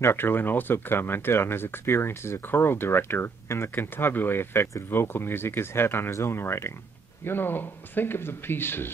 Dr. Lynn also commented on his experience as a choral director and the cantabile effect that vocal music has had on his own writing. You know, think of the pieces,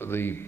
the,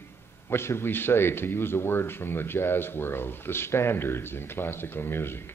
what should we say, to use a word from the jazz world, the standards in classical music,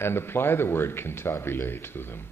and apply the word cantabile to them.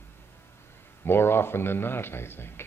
More often than not, I think.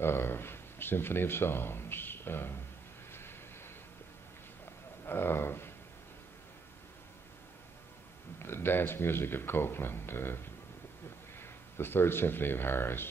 Uh, Symphony of Psalms. Uh, uh, the dance music of Copland, uh, the Third Symphony of Harris,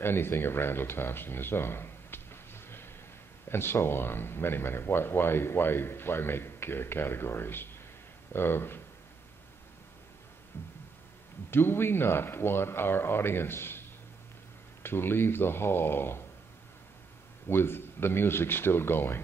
anything of Randall Thompson so on, and so on. Many, many. Why, why, why, why make uh, categories? Uh, do we not want our audience to leave the hall with the music still going?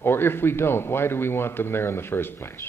Or if we don't, why do we want them there in the first place?